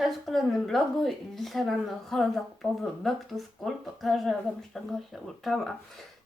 Cześć w kolejnym blogu i dzisiaj mamy hol zakupowy Back to School. Pokażę Wam z czego się uczę, a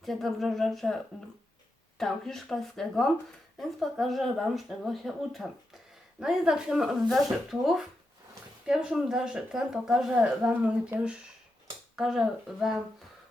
gdzie dobrze rzeczy uczę hiszpańskiego, więc pokażę Wam z czego się uczę. No i zaczniemy od zeszytów. Pierwszym zeszytem pokażę Wam mój pierwszy, pokażę Wam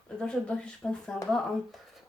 zeszyt do hiszpańskiego. On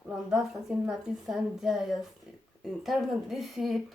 wygląda z takim napisem, gdzie jest internet, Wi-Fi,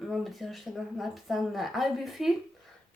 ma być jeszcze napisane iWi-Fi,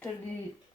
czyli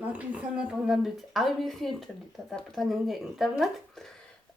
napisane powinno być iWi-Fi, czyli to zapytanie gdzie internet.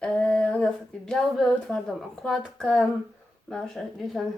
E, on jest taki biały, twardą okładkę, ma 60,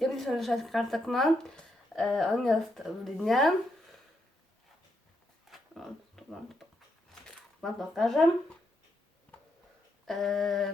96 kartek ma. E, on jest w linie. O, tu wam, wam pokażę. E,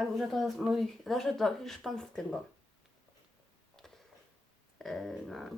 Także to jest mój zeszyt do hiszpańskiego.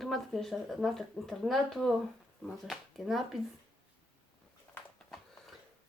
Ma taki jeszcze znaczek internetu, ma też taki napis.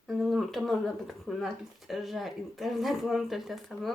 No, to można by taki napis, że internet mam też to samo.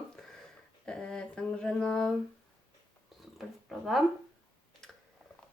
Yy, Także no, super sprawa.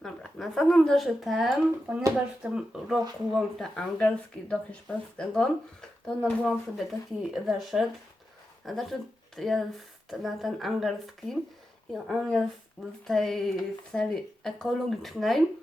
Dobra, następnym zeszytem, ponieważ w tym roku łączę angielski do hiszpańskiego, to nabyłam sobie taki zeszyt. Zeszyt jest na ten angielski i on jest z tej serii ekologicznej.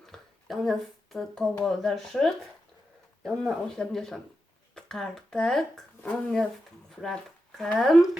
I on jest koło zeszyt i on ma 80 kartek. On jest flatkiem.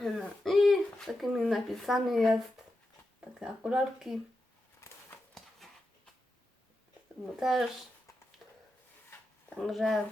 No i takimi napisami jest takie akuratki. Tu też. Także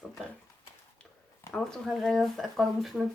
super. A usłyszę, że jest ekologiczny.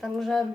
Także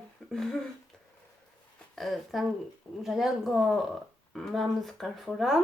także ja go mam z Carrefoura.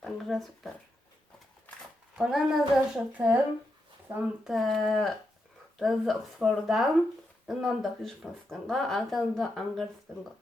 Także super. Kolejne zeszyty są te, jest z Oxforda. Ten mam do hiszpańskiego, a ten do angielskiego.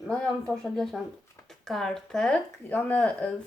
Mają po 60 kartek i one e,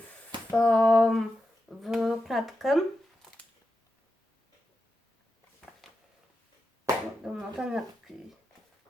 są w klatkę. No, no ten jaki,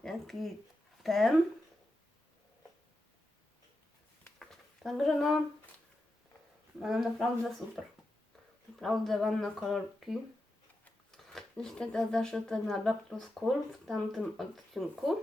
jaki ten. Także no, ale naprawdę super. Naprawdę ładne kolorki. Te zaszyte na Back to School w tamtym odcinku.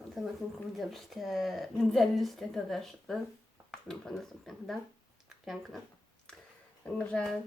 Na tym odcinku widzieliście, widzieliście te zeszyty. Naprawdę są piękne. Piękne. Także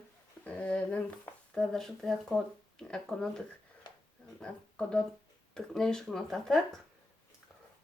yy, więc te zeszyty jako, jako, do tych, mniejszych notatek.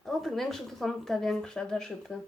A tych większych to są te większe zeszyty.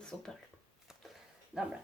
Super. Dobra.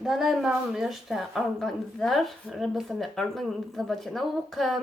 Dalej mam jeszcze organizer, żeby sobie organizować naukę,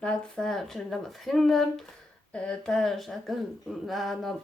pracę, czyli Was filmy, y, też jakieś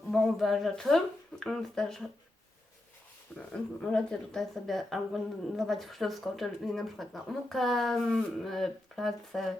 nowe rzeczy, też możecie tutaj sobie organizować wszystko, czyli na przykład naukę, pracę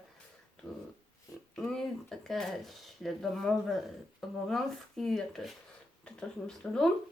tu, i jakieś domowe obowiązki, czy, czy coś w tym stylu.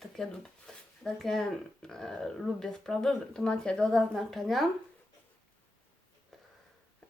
Takie, takie e, lubię sprawy, tu macie do zaznaczenia.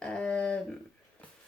Em,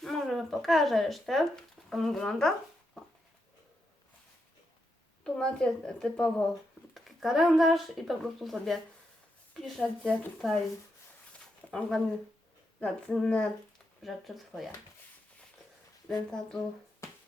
może pokażę jeszcze, jak on wygląda. Tu macie typowo taki kalendarz i po prostu sobie piszecie tutaj organizacyjne rzeczy swoje. Więc ja tu,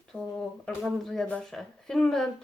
tu organizuję wasze filmy,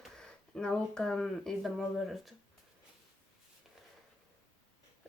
naukę i domowe rzeczy.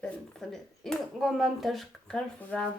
Więc sobie. I go mam też Carrefoura.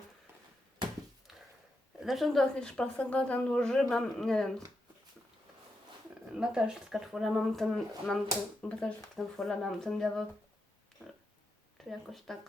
Zresztą do hiszpańskiego ten duży mam, nie wiem, ma też mam ten, mam ten, bo też z mam ten biały, czy jakoś tak.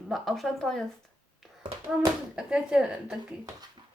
Bo owszem to jest, no może, jak wiecie, taki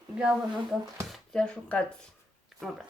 biały, no to gdzie szukać. Dobra.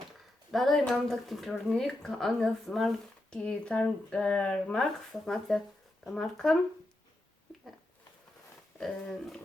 Dalej mam taki piórnik, on jest z marki Tiger Max, to znacie tę markę.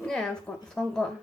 Nie wiem skąd, skąd go,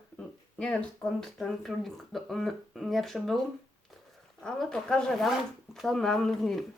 nie wiem skąd ten piórnik do mnie przybył, ale pokażę Wam co mam w nim.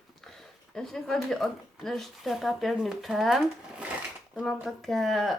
Jeśli chodzi o jeszcze papiernicze, to mam takie,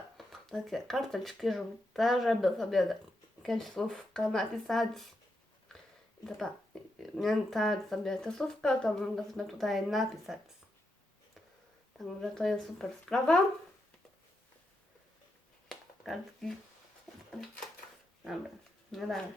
takie karteczki żółte, żeby sobie jakieś słówka napisać. I zapamiętać sobie te słówka, to mogę sobie tutaj napisać. Także to jest super sprawa. Kartki. Dobra, nie dalej.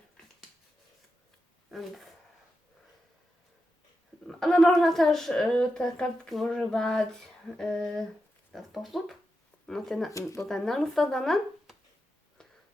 Więc ale można też y, te kartki używać y, w ten sposób. Macie na, tutaj narysowane,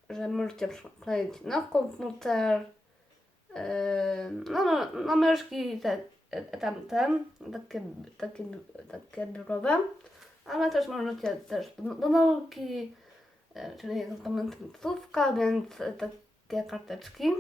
że możecie przykleić na komputer, y, no, no, na myszki te, te, tamte, takie, takie, takie biurowe, ale też możecie też do, do nauki, czyli zapamiętówka, więc y, takie karteczki.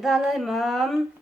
Dalej mam, yy, dalej ma-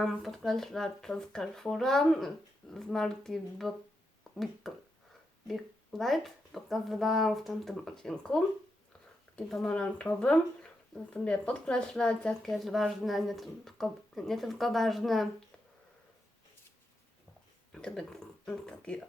mam podkreślacz z Carrefoura z marki Big, Light. Pokazywałam w tamtym odcinku, taki pomarańczowym. Sobie podkreślać, jakie jest ważne, nie tylko, nie tylko ważne. To być taki,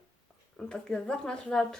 taki zakreślacz.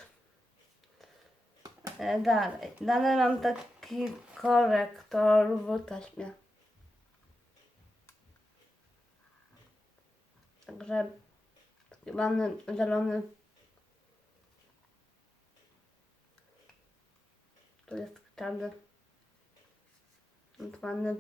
E, Dalej. Dalej mam taki korektor w taśmie. Także ładny, zielony. Tu jest czarny. Ładny.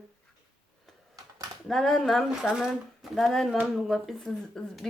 Dalej mam same, dalej mam długopisy z, z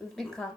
z Bika.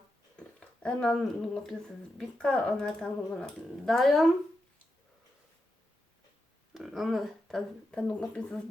Ja mam długopisy z Bika, one tam dają. One, te, te z,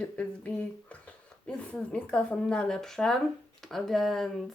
z Bika są najlepsze, a więc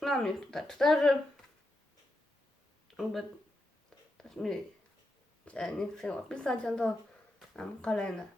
mam ich tutaj cztery. Jakby ktoś mi się nie chce opisać, no to mam kolejne.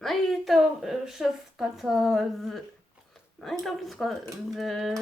No i to wszystko, co z, no i to wszystko z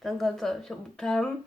tego, co się uczyłem.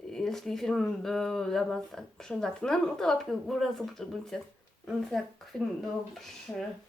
Jeśli film był dla Was tak przydatny, no to łapki w górę, subskrybujcie. Więc jak film był przydatny,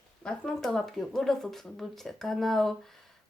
to łapki w górę, subskrybujcie kanał,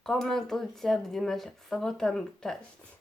komentujcie. Widzimy się w sobotę. Cześć.